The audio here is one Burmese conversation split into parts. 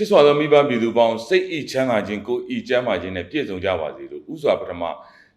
ချစ်စွာသောမိဘပြည်သူပေါင်းစိတ်ဤချမ်းသာခြင်းကိုယ်ဤကျမ်းမာခြင်းနဲ့ပြည့်စုံကြပါစေလို့ဥစွာပထမ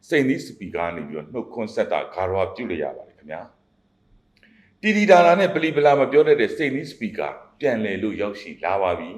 စိတ်သီးစပီကာနေပြီးတော့နှုတ်ခွန်းဆက်တာဂါရဝပြုလို့ရပါတယ်ခင်ဗျာတီတီဒါလာနဲ့ပလီပလာမပြောတတ်တဲ့စိတ်သီးစပီကာပြန်လည်လို့ရောက်ရှိလာပါပြီ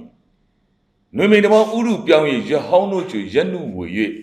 နှွေမိန်တမောင်းဥရုပြောင်းရရဟောင်းတို့ကျွရက်နှုဝေ၍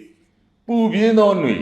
ပူပြင်းသောနှွေ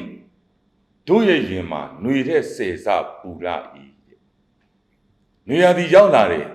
တို့ရဲ့ရင်မှာနှွေတဲ့ဆယ်စပူလာ၏နှွေရသည်ရောက်လာတယ်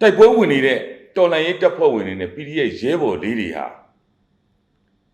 တိုက်ပွဲဝင်နေတဲ့ တော်လန်ရေးတပ်ဖွဲ့ဝင်တွေနဲ့ PDF ရဲဘော်လေးတွေဟာ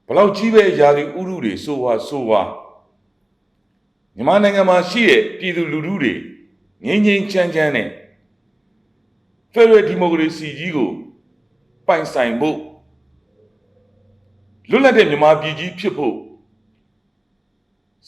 ဘလောက်ကြီးပဲယာဒီဥရုတွေဆိုဝါဆိုဝါမြန်မာနိုင်ငံမှာရှိတဲ့ပြည်သူလူထုတွေငြိမ်းငြိမ်းချမ်းချမ်းနဲ့ဖက်ဒရယ်ဒီမိုကရေစီကြီးကိုပိုင်ဆိုင်ဖို့လွတ်လပ်တဲ့မြန်မာပြည်ကြီးဖြစ်ဖို့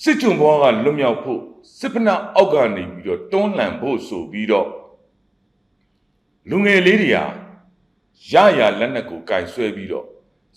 စစ်ကြုံဘဝကလွတ်မြောက်ဖို့စစ်ဖနာအောက်ကနေပြီးတော့တွန်းလှန်ဖို့ဆိုပြီးတော့လူငယ်လေးတွေဟာ ရရလက်နက်ကိုကင်ဆွဲပြီးတော့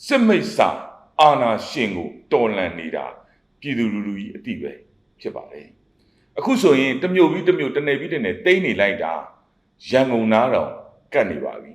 စစ်မိတ်စာအာနာရှင်ကိုတော်လှန်နေတာပြည်သူလူထုကြီးအတိပဲဖြစ်ပါတယ်အခုဆိုရင်တစ်မျိုးပြီးတစ်မျိုးတစ်နယ်ပြီးတစ်နယ်တိမ့်နေလိုက်တာရန်ကုန်သားတော်ကတ်နေပါပြီ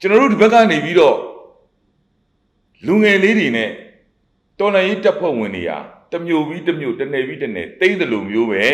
ကျွန်တော်တို့ဒီဘက်ကနေပြီးတော့လူငယ်လေးတွေနဲ့တော်လှန်ရေးတပ်ဖွဲ့ဝင်တွေဟာတစ်မျိုးပြီးတစ်မျိုးတစ်နယ်ပြီးတစ်နယ်တိမ့်တယ်လို့မျိုးပဲ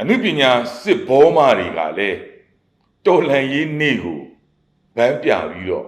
အနုပညာစစ်ဘောမာတွေကလည်း တော်လှန်ရေးနေ့ကိုဗန်းပြပြီးတော့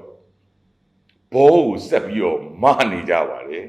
ဘောကိုဆက်ပြီးတော့မနေကြပါတယ်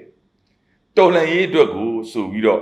တော်လှန်ရေးအတွက်ကိုဆိုပြီးတော့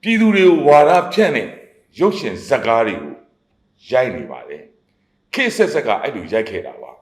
ပြည်သူတွေကိုဝါဒဖြန့်တဲ့ရုပ်ရှင်ဇာတ်ကားတွေကိုရိုက်နေပါတယ်ခေတ်ဆက်ဆက်ကအဲ့လိုရိုက်ခဲ့တာပါ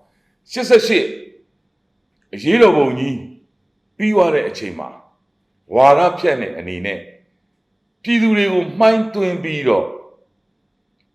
88အရေးတော်ပုံကြီးပြီးသွားတဲ့အချိန်မှာဝါဒဖြန့်တဲ့အနေနဲ့ပြည်သူတွေကိုမှိုင်းသွင်းပြီးတော့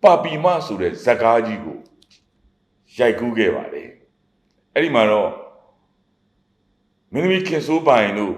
ပါပီမဆိုတဲ့ဇကားကြီးကိုရိုက်ကူးခဲ့ပါတယ်အဲ့ဒီမှာတော့မင်းသမီးခင်ဆိုးပိုင်တို့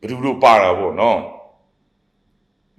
ဘယ်သူတို့ပါတာပေါ့နော်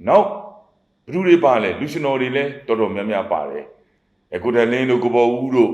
နောက်ဘယ်သူတွေပါလဲလူရှင်တော်တွေလည်းတော်တော်များများပါတယ်အဲကိုတန်လင်းတို့ကိုပေါ်ဦးတို့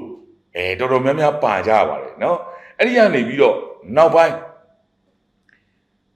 အဲတော်တော်များများပါကြပါတယ်နော်အဲ့ဒီကနေပြီးတော့နောက်ပိုင်း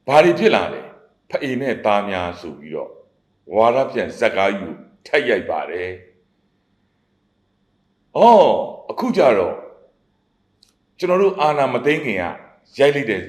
ဘာတွေဖြစ်လာလဲဖအေနဲ့သားများဆိုပြီးတော့ဝါရပြန်ဇက်ကားယူထက်ရိုက်ပါတယ်။ အော်အခုကြတော့ကျွန်တော်တို့အာနာမသိငင်ကရိုက်လိုက်တဲ့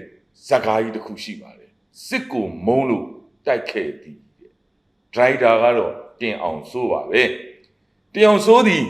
ဇက်ကားကြီးတစ်ခုရှိပါတယ်။စစ်ကိုမုံလို့တိုက်ခဲ့သည်တဲ့။ဒရိုက်တာကတော့တင်အောင်ဆိုးပါပဲ။တင်အောင်ဆိုးသည်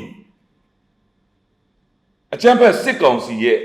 အချမ်းဖက်စစ်ကောင်စီရဲ့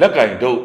လက်ကင်တို့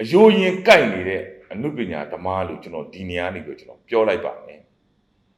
အယိုးရင်ကိုက်နေတဲ့အမှုပညာဓမ္မလို့ကျွန်တော်ဒီနေရာနေပြီးကျွန်တော်ပြောလိုက်ပါမယ်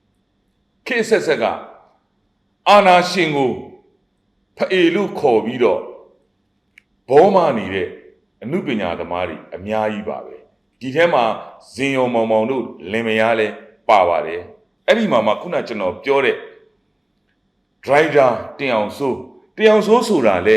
။ခေတ်ဆက်ဆက်ကအာနာရှင်ကို ဖအေလို့ခေါ်ပြီးတော့ဘောမနေတဲ့အမှုပညာသမားတွေအများကြီးပါပဲဒီထဲမှာဇင်ယုံမောင်မောင်တို့လင်မယားလဲပါပါတယ်အဲ့ဒီမှာမှခုနကျွန်တော်ပြောတဲ့ driver တင်အောင်ဆိုးတင်အောင်ဆိုးဆိုတာလဲ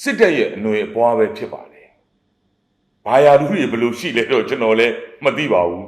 စစ်တပ်ရဲ့အနွေအပွားပဲဖြစ်ပါတယ်ဘာယာလူတွေဘယ်လိုရှိလဲတော့ကျွန်တော်လည်းမသိပါဘူး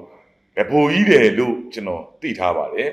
အဖိုးကြီးတယ်လို့ကျွန်တော်သိထားပါတယ်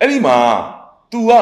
အဲ့ဒီမှာ तू က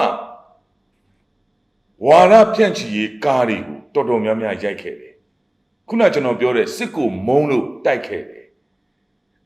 ဝါရဖြန့်ချီရေးကားတွေကိုတော်တော်များများရိုက်ခဲ့တယ်ခုနကျွန်တော်ပြောတဲ့စစ်ကိုမုံလို့တိုက်ခဲ့တယ်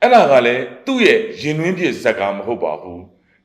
အဲ့ဒါကလည်းသူ့ရဲ့ရင်သွင်းပြဇက်ကားမဟုတ်ပါဘူး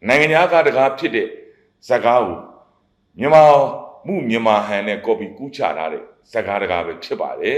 နိုင်ငံသားကတကားဖြစ်တဲ့ဇက်ကားကိုမြန်မာမှုမြန်မာဟန်နဲ့ကော်ပီကူးချထားတဲ့ဇက်ကားတကားပဲဖြစ်ပါတယ်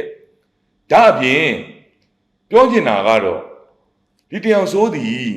ဒါအပြင်ပြောချင်တာကတော့ဒီတယောက်ဆိုးသည်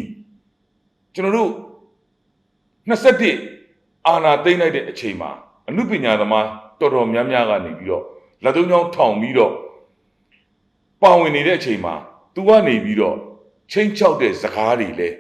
ကျွန်တော်တို့21အာနာသိမ့်လိုက်တဲ့အချိန်မှာ အမှုပညာသမားတော်တော်များများကနေပြီးတော့လက်သုံးချောင်းထောင်ပြီးတော့ပါဝင်နေတဲ့အချိန်မှာသူကနေပြီးတော့ချင်းချောက်တဲ့စကားတွေလည်း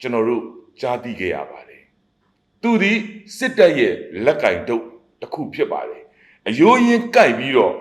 ကျွန်တော်တို့ကြားသိခဲ့ရပါတယ်သူဒီစစ်တပ်ရဲ့လက်ကင်တုပ်တစ်ခုဖြစ်ပါတယ်အယိုးရင်းကြိုက်ပြီးတော့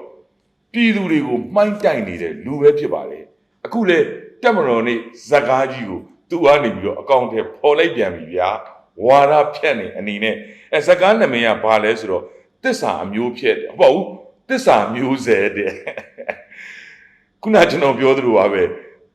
ပြည်သူတွေကိုမှိုင်းတိုက်နေတဲ့လူပဲဖြစ်ပါတယ်အခုလေတက်မတော်နေဇကားကြီးကိုသူ့ကနေပြီးတော့အကောင့်ထဲပေါ်လိုက်ပြန်ပြီဗျာ ဝါရဖြတ်နေအနေနဲ့အဲဇကားနာမည်ကဘာလဲဆိုတော့တစ္ဆာအမျိုးဖြစ်တယ်ဟုတ်ဘူးတစ္ဆာမျိုးစဲတဲ့ခုနကျွန်တော်ပြောသလိုပါပဲ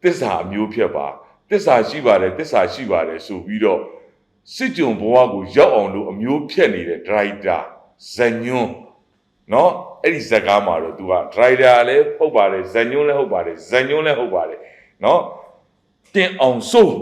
တစ္ဆာအမျိုးဖြစ်ပါတစ္ဆာရှိပါတယ်တစ္ဆာရှိပါတယ်ဆိုပြီးတော့စစ်ကြုံဘဝကိုရောက်အောင်လို့အမျိုးဖြတ်နေတဲ့ဒရိုက်တာဇညွန်းเนาะအဲ့ဒီဇက်ကားမှာတော့ तू ကဒရိုက်တာလည်းဟုတ်ပါတယ်ဇညွန်းလည်းဟုတ်ပါတယ်ဇညွန်းလည်းဟုတ်ပါတယ်เนาะတင်အောင်စိုး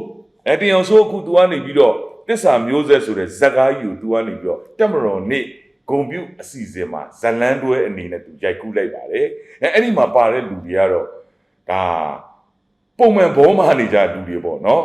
အဲတင်အောင်စိုးအခု तू ကနေပြီးတော့ တစ္ဆာမျိုးဆက်ဆိုတဲ့ဇက်ကားကြီးကို तू ကနေပြီးတော့တက်မတော်နေ့ဂုံပြုအစီအစဉ်မှာဇလန်းတွဲအနေနဲ့သူရိုက်ကူးလိုက်ပါတယ်အဲအဲ့ဒီမှာပါတဲ့လူတွေကတော့ဒါပုံမှန်ဘောမှနေကြလူတွေပေါ့နော်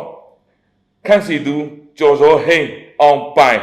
ခန့်စီသူကျော်စောဟိန်းအောင်ပိုင်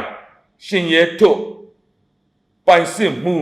ရှင်ရဲထွတ်ပိုင်စစ်မှု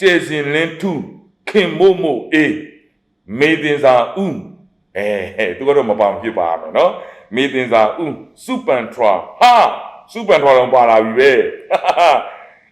ကျေစင်လင်းထုခင်မို့မို့အေးမေတင်စာဥအဲဟဲ့သူကတော့မပါမဖြစ်ပါမယ်နော် မေတင်စာဥစုပန်ထရာဟာစုပန်ထရာတော့ပါလာပြီပဲ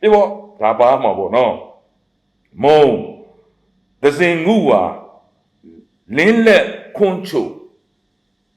ဒီပေါ့ဒါပါမှာပေါ့နော်မုံဒဇင်ငူဟာလင်းလက်ခွန်းချုပ်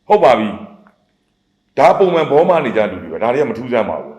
ဟုတ်ပါပြီဒါပုံမှန်ဘောမနေကြလူတွေပဲဒါတွေကမထူးဆန်းပါဘူး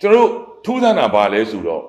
ကျွန်တော်တို့ထူးဆန်းတာဘာလဲဆိုတော့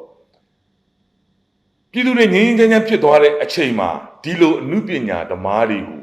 ပြည်သူတွေငြင်းငြင်းချမ်းချမ်းဖြစ်သွားတဲ့အချိန်မှာဒီလိုအမှုပညာဓမားတွေကို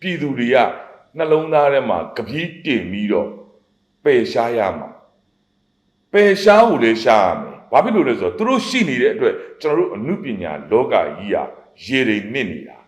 ပြည်သူတွေက နှလုံးသားထဲမှာကပီးတင်ပြီးတော့ပယ်ရှားရမှာပယ်ရှားဖို့လည်းရှားရမယ်ဘာဖြစ်လို့လဲဆိုတော့သူတို့ရှိနေတဲ့အတွက်ကျွန်တော်တို့အမှုပညာလောကကြီးဟာရေတွေနစ်နေတာ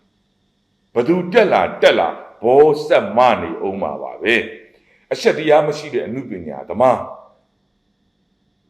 ဘသူတက်လာတက်လာဘောဆက်မနေအောင်ပါပါပဲအဆက်တရားမရှိတဲ့အမှုပညာဓမား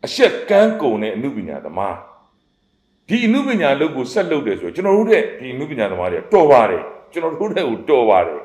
အဆက်ကန်းကုန်တဲ့အမှုပညာသမားဒီအမှုပညာလုပ်ကိုဆက်လုပ်တယ်ဆိုတော့ကျွန်တော်တို့တဲ့ဒီအမှုပညာသမားတွေတော်ပါတယ်ကျွန်တော်တို့တဲ့ကိုတော်ပါတယ်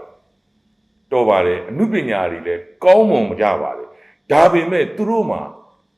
တော်ပါတယ်အမှုပညာတွေလည်းကောင်းမွန်ကြပါတယ်ဒါပေမဲ့သူတို့မှာ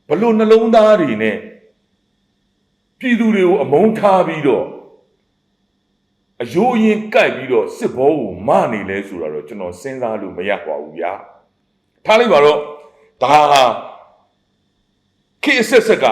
ဘလို့နှလုံးသားတွေနဲ့ပြည်သူတွေကိုအမုန်းထားပြီးတော့အယိုးအရင်ကြိုက်ပြီးတော့စစ်ဘောကိုမနေလဲဆိုတာတော့ကျွန်တော်စဉ်းစားလို့မရပါဘူးဗျာထားလိုက်ပါတော့ဒါဟာခေတ်အဆက်ဆက်က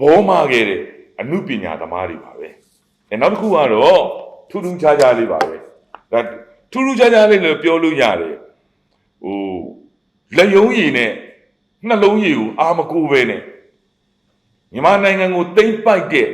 ဘောမာခဲ့တဲ့အမှုပညာသမားတွေပါပဲ။အဲနောက်တစ်ခုကတော့ထူးထူးခြားခြားလေးပါပဲ။ဒါ ထူးထူးခြားခြားလေးလည်းပြောလို့ရတယ်။ဟိုလက်ယုံရည်နဲ့နှလုံးရည်ကိုအာမကိုပဲနဲ့မြန်မာနိုင်ငံကိုတိမ့်ပိုက်တဲ့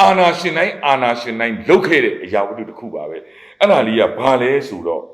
အာနာရှင်တိုင်းအာနာရှင်တိုင်းလုပ်ခဲ့တဲ့အရာဝတ္ထုတစ်ခုပါပဲ။အဲ့ဒါလေးကဘာလဲဆိုတော့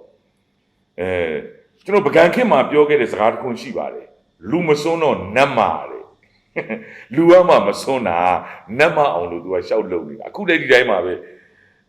အဲကျွန်တော်ပကံခေတ်မှာပြောခဲ့တဲ့စကားတစ်ခုရှိပါတယ်။လူမစွန်းတော့နတ်မာတဲ့လူကမှမစွန်းတာနတ်မအောင်လို့သူကရှောက်လုံနေတာအခုလည်းဒီတိုင်းမှာပဲ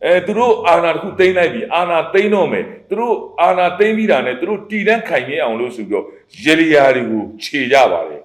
အဲသူတို့အာနာတစ်ခုသိမ်းလိုက်ပြီအာနာသိမ်းတော့မယ်သူတို့အာနာသိမ်းပြီးတာနဲ့သူတို့တီတန်းခိုင်မြဲအောင်လို့ဆိုပြီးတော့ရေရီယာတွေကိုခြေကြပါတယ်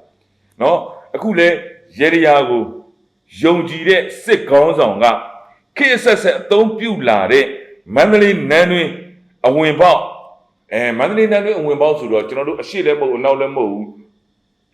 နော်အခုလဲရေရီယာကိုယုံကြည်တဲ့စစ်ကောင်းဆောင်ကခေတ်ဆက်ဆက်အသုံးပြုလာတဲ့မန္တလေးနန်းတွင်အဝင်ပေါက်အဲမန္တလေးနန်းတွင်အဝင်ပေါက်ဆိုတော့ကျွန်တော်တို့အရှိလည်းမဟုတ်ဘူးအနောက်လည်းမဟုတ်ဘူး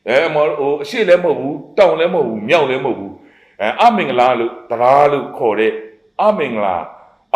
အဲမဟိုအရှိလည်းမဟုတ်ဘူးတောင်လည်းမဟုတ်ဘူးမြောက်လည်းမဟုတ်ဘူးအဲအမင်္ဂလာလို့တရားလို့ခေါ်တဲ့ အမင်္ဂလာ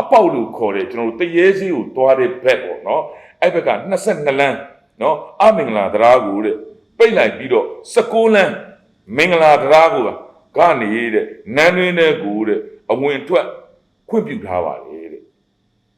အပေါက်လို့ခေါ်တဲ့ကျွန်တော်တို့တရေစီကိုတွားတဲ့ဘက်ပေါ့နော်အဲ့ဘက်က22လမ်းနော်အမင်္ဂလာတရားကိုတဲ့ပိတ်လိုက်ပြီးတော့16လမ်းမင်္ဂလာတရားကိုကနေတဲ့နန်းတွင်းတဲ့ကိုတဲ့အဝင်ထွက်ခွင့်ပြုထားပါလေတဲ့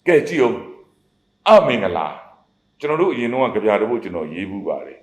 ကဲကြည့်အောင်အမင်္ဂလာကျွန်တော်တို့အရင်တော့ကြပြတဲ့ဘုတ်ကျွန်တော်ရေးဘူးပါတယ်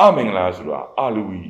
အမင်္ဂလာဆိုတာအာလူဝီ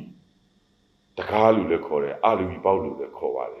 တကားလို့လည်းခေါ်တယ်အာလူဝီပေါက်လို့လည်းခေါ်ပါတယ်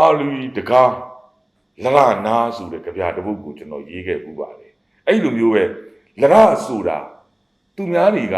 အာလူဝီတကားလရနာဆိုတဲ့ကြပြတစ်ပုဒ်ကိုကျွန်တော်ရေးခဲ့ပူပါတယ်အဲ့လိုမျိုးပဲလရဆိုတာသူများတွေက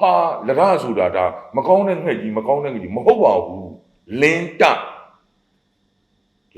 ဟာလရဆိုတာဒါမကောင်းတဲ့ငှက်ကြီးမကောင်းတဲ့ငှက်ကြီးမဟုတ်ပါဘူးလင်းတ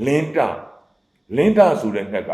လင်းတလင်းတဆိုတဲ့ငှက်က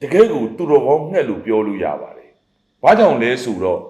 တကယ်ကိုသူတော်ကောင်းငှက်လို့ပြောလို့ရပါတယ်ဘာကြောင့်လဲဆိုတော့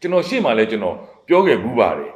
ကျွန်တော်ရှေ့မှာလဲကျွန်တော်ပြောခဲ့ဘူးပါတယ်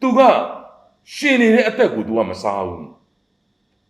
သူက ရှင်နေတဲ့အသက်ကို तू ကမစားဘူး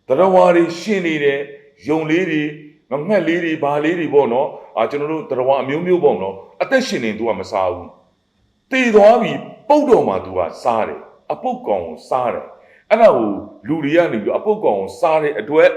တရဝါတွေရှင်နေတယ်ယုံလေးတွေငငှက်လေးတွေဘာလေးတွေပေါ့နော်အာကျွန်တော်တို့တရဝါအမျိုးမျိုးပေါ့နော်အသက်ရှင်နေ तू ကမစားဘူးတည်သွားပြီပုတ်တော်မှာ तू ကစားတယ်အပုတ်ကောင်ကိုစားတယ်အဲ့ဒါကိုလူတွေကနေပြီးအပုတ်ကောင်ကိုစားတဲ့အတွက်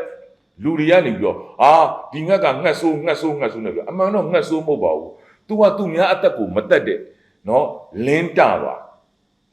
လူတွေကနေပြီးတော့အာဒီငှက်ကငှက်ဆိုးငှက်ဆိုးငှက်ဆိုးနေပြီးအမှန်တော့ငှက်ဆိုးမဟုတ်ပါဘူး तू ကသူ့များအသက်ကိုမတက်တဲ့နော်လင်းတာပါ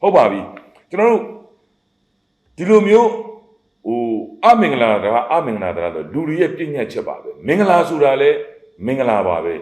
ဟုတ်ပါပြီကျွန်တော်တို့ ဒီလိုမျိုးဟိုအမင်္ဂလာကအမင်္ဂလာတရားဆိုလူတွေရဲ့ပြည့်ညတ်ချက်ပါပဲမင်္ဂလာဆိုတာလည်းမင်္ဂလာပါပဲ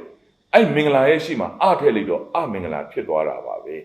အဲ့မင်္ဂလာရဲ့ရှိမှအထက်လိုက်တော့အမင်္ဂလာဖြစ်သွားတာပါပဲ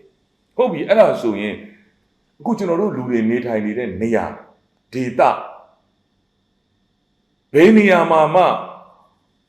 ဟုတ်ပြီအဲ့ဒါဆိုရင်အခုကျွန်တော်တို့လူတွေနေထိုင်နေတဲ့နေရာဒေသဘယ်နေရာမှာမှ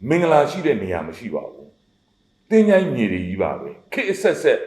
မင်္ဂလာရှိတဲ့နေရာမရှိပါဘူးတင်းချိုင်းမြေတွေကြီးပါပဲခေတ်အဆက်ဆက်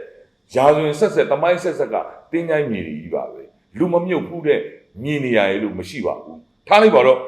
ရာဇဝင်ဆက်ဆက်တမိုင်းဆက်ဆက်ကတင်းချိုင်းမြေတွေကြီးပါပဲလူမမြုပ်ဘူးတဲ့ မြေနေရာရဲ့လို့မရှိပါဘူးထားလိုက်ပါတော့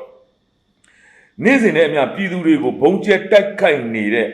နေ့စဉ်နဲ့အမျှပြည်သူတွေကိုဘုံကျဲတိုက်ခိုက်နေတဲ့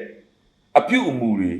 အပြုတ်အမူတွေ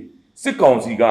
စစ်ကောင်စီက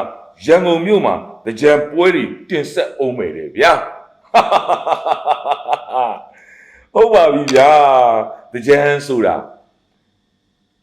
ရန်ကုန်မြို့မှာတကြံပွဲတွေတင်ဆက်အောင်မယ်တဲ့ဗျာဟုတ်ပါပြီဗျာတကြံဆိုတာ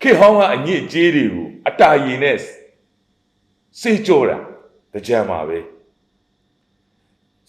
ခေတ်ဟောင်းကအညစ်အကြေးတွေကိုအတာရည်နဲ့စေးကြောတာတကြံပါပဲ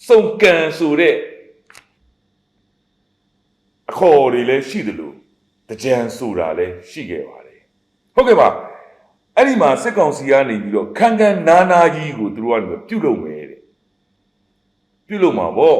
စုံကန်ဆိုတဲ့ အခေါ်တွေလည်းရှိတယ်လို့တကြံဆိုတာလည်းရှိခဲ့ပါတယ်ဟုတ်ကဲ့ပါအဲ့ဒီမှာစစ်ကောင်စီကနေပြီးတော့ခန်းခန်းနာနာကြီးကိုသူတို့ကနေပြုတ်လုပ်မယ်တဲ့ပြုတ်လုပ်မှာပေါ့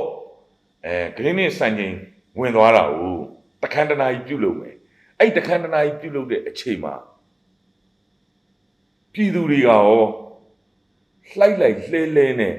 အဲဂရင်းနဲ့စံချိန်ဝင်သွားတာကိုတခန်းတနာကြီးပြုတ်လုပ်မယ်အဲ့တခန်းတနာကြီးပြုတ်လုပ်တဲ့အချိန်မှာပြည်သူတွေကရောလှိုက်လိုက်လှဲလဲနဲ့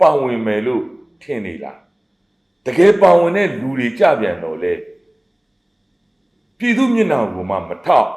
ပါဝင်မယ်လို့ထင်နေလား တကယ်ပါဝင်တဲ့လူတွေကြပြန်တော့လေပြည်သူမျက်နှာကိုမှမထောက်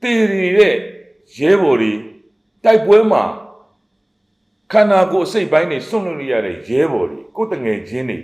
တည်ရတဲ့ရဲဘော်တွေတိုက်ပွဲမှာခန္ဓာကိုယ်အစိတ်ပိုင်းတွေစွန့်လွတ်ရတဲ့ရဲဘော်တွေကိုယ်တငယ်ချင်းတွေ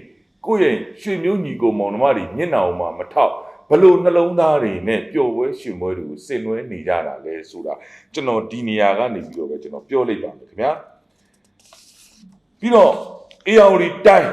ကိုယ့်ရဲ့ရွှေမျိုးညီကိုမောင်နှမတွေမျက်နှာကိုမှမထောက်ဘလို့နှလုံးသားတွေနဲ့ပျော်ပွဲရှင်ပွဲတွေကိုဆင်နွှဲနေကြတာလဲဆိုတာကျွန်တော်ဒီနေရာကနေပြီးတော့ပဲကျွန်တော်ပြောလိုက်ပါမယ်ခင်ဗျာပြီးတော့ အေယာဝတီတိုင်း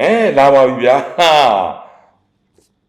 အဲလာပါပြီဗျာဟာ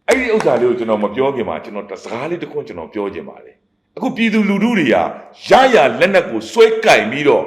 အဲ့ဒီဥစ္စာလေးကိုကျွန်တော်မပြောခင်မှာကျွန်တော်တစကားလေးတစ်ခွန်းကျွန်တော်ပြောချင်ပါတယ်အခုပြည်သူလူထုတွေကရရလက်နက်ကိုစွဲကင်ပြီးတော့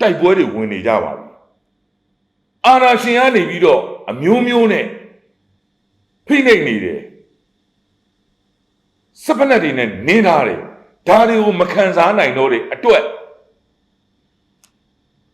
တိုက်ပွဲတွေဝင်နေကြပါပြီအာနာရှင်ကနေပြီးတော့အမျိုးမျိုးနဲ့ဖိနှိပ်နေတယ်စပနက်တွေနဲ့နင်းထားတယ်ဒါတွေကိုမခံစားနိုင်တော့တဲ့အတွက်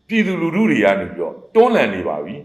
ပြည်သူလူထုတွေကနေပြီးတော့တွန်းလှန်နေပါပြီ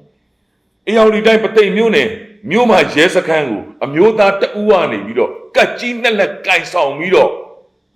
အေယော်ဒီတိုင်းပသိမ်မျိုးနဲ့မြို့မှာရဲစခန်းကိုအမျိုးသားတအူးကနေပြီးတော့ကတ်ကြီးနဲ့လက်ကင်ဆောင်ပြီးတော့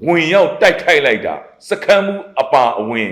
ဝင်ရောက်တိုက်ခိုက်လိုက်တာစခန်းမှုအပါအဝင်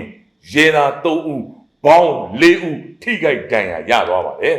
ရဲသား3ဦးဘောင်း4ဦးထိခိုက်ဒဏ်ရာရသွားပါတယ်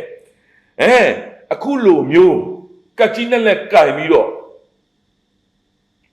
အဲအခုလိုမျိုးကတ်ကြီးနဲ့လက်ကင်ပြီးတော့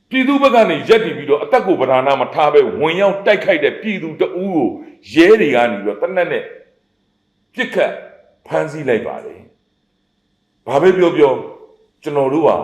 ပြည်သူဘက်ကနေရက်တည်ပြီးတော့အသက်ကိုဗဒနာမထားပဲဝင်ရောက်တိုက်ခိုက်တဲ့ပြည်သူတအူးကိုရဲတွေကနေပြီးတော့တနက်နဲ့ပြစ်ခတ်ဖမ်းဆီးလိုက်ပါတယ်။ဘာပဲပြောပြောကျွန်တော်တို့ဟာ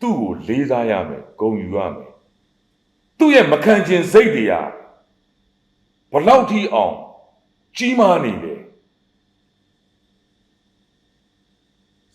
သူ့ကိုလေးစားရမယ်ဂုဏ်ယူရမယ်။သူ့ရဲ့မခံကျင်စိတ်တွေဟာဘလောက်ထိအောင်ကြီးမားနေတယ်။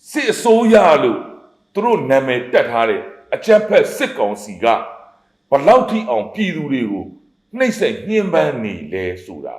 စစ်အစိုးရလို့သူတို့နာမည်တက်ထားတဲ့ အကြမ်းဖက်စစ်ကောင်စီကဘလောက်ထိအောင်ပြည်သူတွေကိုနှိမ့်ဆက်ညှဉ်းပန်းနေလဲဆိုတာ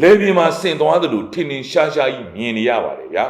လေပြင်းမှာဆင်သွားသလိုထင်ထင်ရှားရှားကြီးမြင်နေရပါတယ်ဗျာ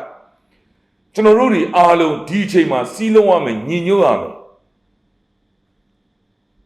ကျွန်တော်တို့တွေအားလုံးဒီအချိန်မှာစီးလုံးရမယ်ညီညွတ်ရမယ်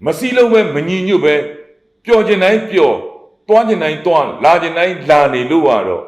မစီးလုံးပဲမညီညွတ်ပဲပျော်ကျင်တိုင်းပျော်တွားကျင်တိုင်းတွားလာကျင်တိုင်းလာနေလို့ရတော့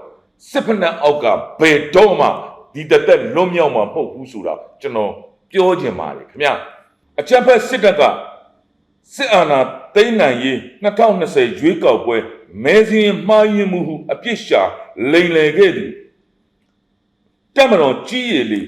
စစ်ဖက်နှက်အောက်ကဘယ်တော့မှဒီတသက်လွတ်မြောက်မှာမဟုတ်ဘူးဆိုတာကျွန်တော် ပြောချင်ပါတယ်ခင်ဗျာအချက်ဖက်စစ်တပ်ကစစ်အာဏာသိမ်းနိုင်ရေး2020ရွေးကောက်ပွဲမဲစင်းမှားယွင်းမှုဟုအပြစ်ရှာလိန်လည်ခဲ့သည်တက်မတော်ကြီးရည်လေး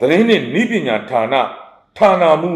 သတင်းနှင့်ဤပညာဌာနဌာနမှု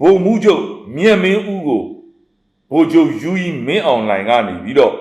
ဗိုလ်မှုချုပ်မြင့်မင်းဦးကိုဗိုလ်ချုပ်ယူဤမင်းအောင်လိုင်ကနေပြီးတော့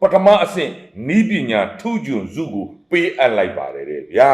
ပထမအဆင့်ဤပညာထူးကျွန်းစုကိုပေးအပ်လိုက်ပါတယ်တဲ့ဗျာ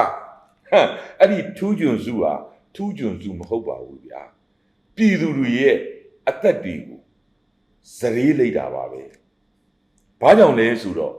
ဟမ်အဲ့ဒီထူးကျွန်းစုဟာ ထူးကျွန်းစုမဟုတ်ပါဘူးဗျာပြည်သူတွေရဲ့အသက်တွေကိုဇရေးလိုက်တာပါပဲဘာကြောင့်လဲဆိုတော့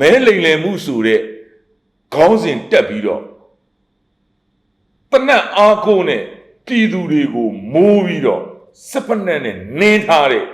မဲလိမ်လည်မှုဆိုတဲ့ခေါင်းစဉ်တက်ပြီးတော့တနတ်အားကိုးနဲ့ပြည်သူတွေကိုမိုးပြီးတော့စစ်ဖက်နဲ့နဲ့နင်းထားတဲ့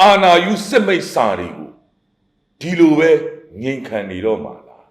အာနာယူစစ်မိတ်စာတွေကိုဒီလိုပဲငြိမ်ခံနေတော့မှာလား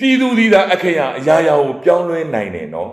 ပြည်သူဒီသာအခရာအရာရာကိုပြောင်းလဲနိုင်တယ်နော်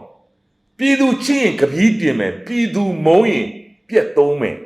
ပြည်သူချင်းရင်ကပီးတင်မယ်ပြည်သူမုံရင်ပြက်သုံးမယ်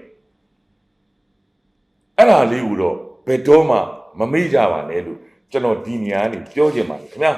အဲ့ဒါလေးကိုတော့ဘယ်တော့မှမမေ့ကြပါနဲ့လို့ကျွန်တော်ဒီနေရာနေပြောချင်ပါတယ်ခင်ဗျာ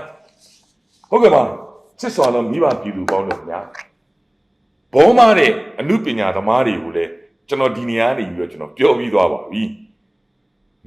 ဟုတ်ကဲ့ပါချစ်စွာလုံးမိဘပြည်သူပေါင်းတို့ခင်ဗျာဘောမတဲ့အမှုပညာသမားတွေကိုလည်းကျွန်တော်ဒီနေရာနေပြီးတော့ကျွန်တော်ပြောပြီးသွားပါပြီ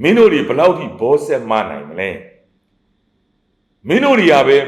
မင်းတို့တွေဘယ်လောက်ထိဘောဆက်မနိုင်မလဲ မင်းတို့တွေကပဲ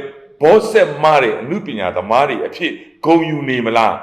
ဘောဆက်မတဲ့အမှုပညာသမားတွေအဖြစ်ဂုံယူနေမလား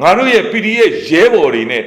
ငါတို့ရဲ့ PDF ရဲဘော်တွေနဲ့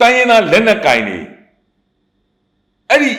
တိုင်းရင်းသားလက်နက်ကင်တွေအဲ့ဒီ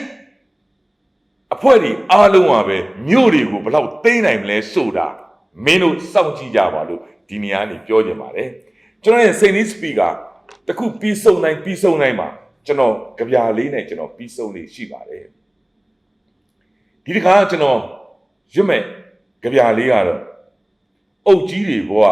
အဖွဲ့တွေအားလုံးကပဲမြို့တွေကိုဘယ်လောက်သိမ်းနိုင်မလဲဆိုတာမင်းတို့စောင့်ကြည့်ကြပါလို့ဒီနေရာကနေပြောချင်ပါတယ်ကျွန်တော်ရဲ့စိန်နီးစပီကာတခုပြီးဆုံးတိုင်းပြီးဆုံးတိုင်းမှာကျွန်တော်ကြပြလေးနဲ့ကျွန်တော်ပြီးဆုံးလေးရှိပါတယ်ဒီတစ်ခါကျွန်တော် ရွတ်မဲ့ကြပြလေးကတော့အုတ်ကြီးတွေဘဝ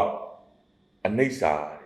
အနှိမ့်စာတဲ့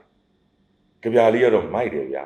ကြပြလေးကတော့မိုက်တယ်ဗျာ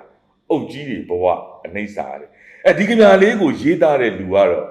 အုတ်ကြီးတွေဘဝအနှိမ့်စာတဲ့အဲဒီကြပြလေးကိုရေးသားတဲ့လူကတော့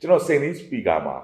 ကျွန်တော်စိန်နီးစပီကာမှာ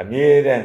အမြဲတမ်း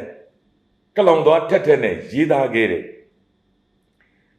ကလောင်သွားထက်ထက်နဲ့ရေးသားခဲ့တဲ့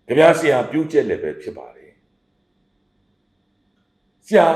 ကြပြဆရာပြိုးချက်လည်းပဲဖြစ်ပါတယ်ဆရာ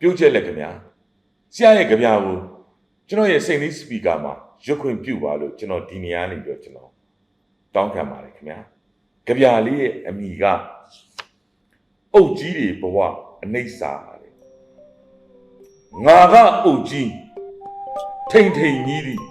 ပြိုးချက်လည်းခင်ဗျာဆရာရဲ့ကြပြကိုကျွန်တော်ရဲ့စိန်နီးစပီကာမှာ ရွတ်ခွင့်ပြုပါလို့ကျွန်တော်ဒီနေရာနေပြီးတော့ကျွန်တော်တောင်းခံပါတယ်ခင်ဗျာကြပြလေးရဲ့အမိကအုတ်ကြီးတွေဘဝအနှိမ့်စာတယ်ငါကအုတ်ကြီးထိန်ထိန်ကြီးသည်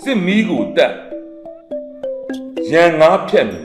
စစ်မီးကိုတက်ရန်ငါဖြက်မီ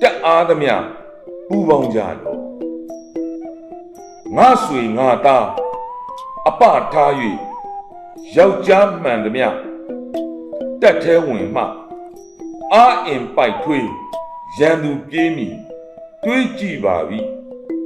တက်အားသမျှပူပေါင်းကြတော့ငါဆွေငါသားအပထား၍ ယောက်ျားမှန်သမျှတက်သေးဝင်မှအာအင်ပိုက်ထွေးရန်သူပြေးမီတွေးကြည့်ပါပြီ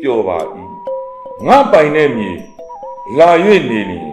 ပျော်ပါပြီငါပိုင်တဲ့မြေလာ၍နေလျင်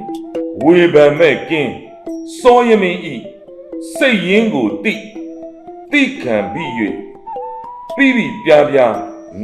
ဝေဗံမဲ့ကင်းစောရမင်းဤစိတ်ရင်းကိုတိတိခံပြီး၍ပြီးပြီးပြားပြား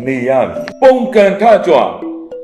နေရမည်ပုံကန်ထကြွ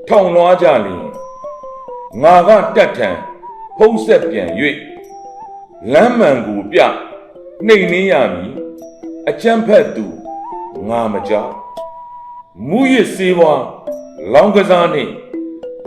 ထောင်လွှားကြလျင်ငါကတက်ထံ ဖုံးဆက်ပြန်၍လမ်းမှန်ကိုပြနှိမ်နှင်းရမည်အချမ်းဖက်သူငါမကြောက်မူရစ်စေးဝါလောင်းကစားနှင့်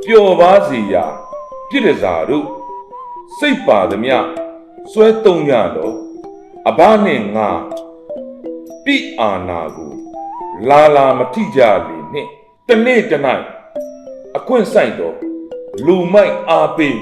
ပျော်ပါစေရာပြည့်တစားတို့စိတ်ပါသမျှစွဲတုံရတော့အဘနှင့်ငါပိအာနာကိုလာလာမထိကြလေနှင့်တနေ့တနိုင်အခွင့်ဆိုင်တော့လူမိုက်အားပေး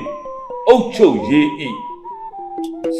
အုတ်ချုပ်ရေးဤ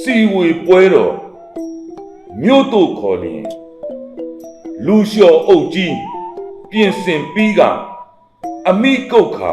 စီဝေပွဲတော်မြို့တို့ခေါ်လျင်လူလျှော်အုတ်ကြီးပြင်ဆင်ပြီးကအမိကုတ်ခါ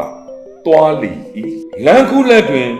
တွားလီဤလမ်းခုလက်တွင်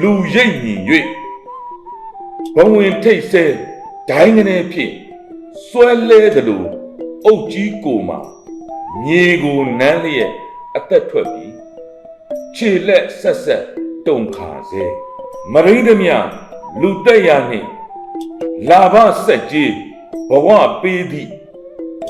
လူရိတ်မြင်၍ဘဝင်ထိတ်ဆဲဒိုင်းကနေဖြင့်စွဲလဲသလိုအုတ်ကြီးကိုမှမြေကိုနမ်းလျက်အသက်ထွက်ပြီးခြေလက်ဆက်ဆက် တုံခါစေမရင်းသမျှလူတက်ရနှင့်လာဘဆက်ကြီးဘဝပေးသည့်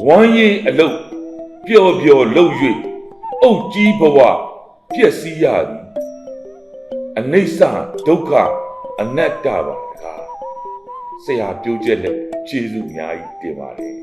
ဝမ်းရည်အလုတ်ပျော်ပျော်လှုပ်၍အုတ်ကြီးဘဝပျက်စီးရသည်အနိစ္စဒုက္ခအနတ္တပါတကားဆရာပြောချက်နဲ့ခြေစုအများကြီးတင်ပါတယ်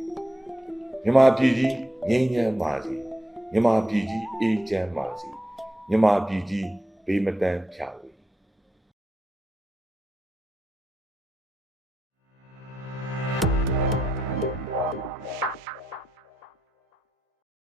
မြမပြည်ကြီးငြိမ်းချမ်းပါစေမြမပြည်ကြီးအေးချမ်းပါစေမြမပြည်ကြီး ဘေးမတန်းဖြာ